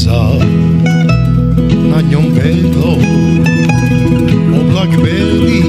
vzal, na něm vedlo oblak bělý,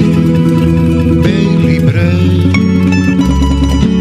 bělý brel.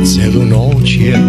Celou noc je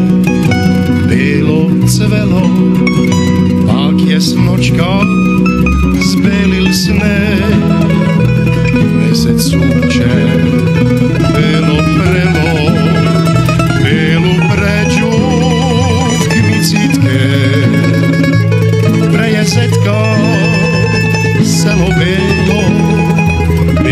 bylo cvelo, pak je smočka zbělil snem.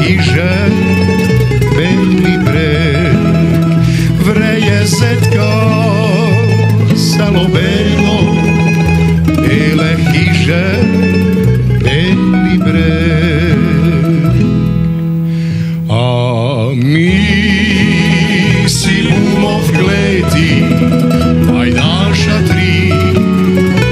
хижа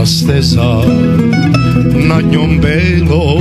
pastesa, na ňom belo,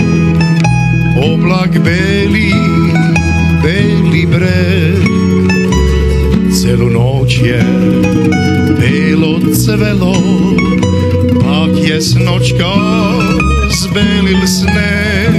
oblak belý, belý bre. Celou noc je belo cvelo, pak je jesnočka zbelil sneh,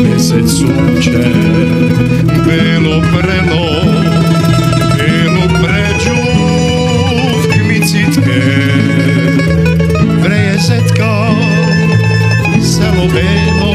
mesec súček Roberto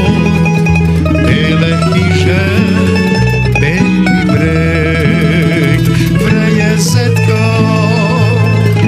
tényleg kisebb Benny Brecht Frejeszetka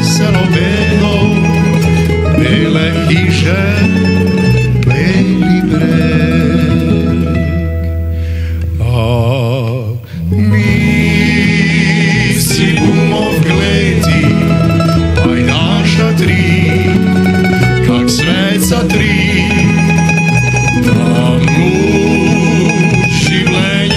Szelobéno tényleg kisebb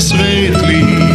světlých.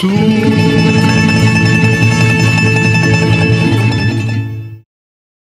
tudo.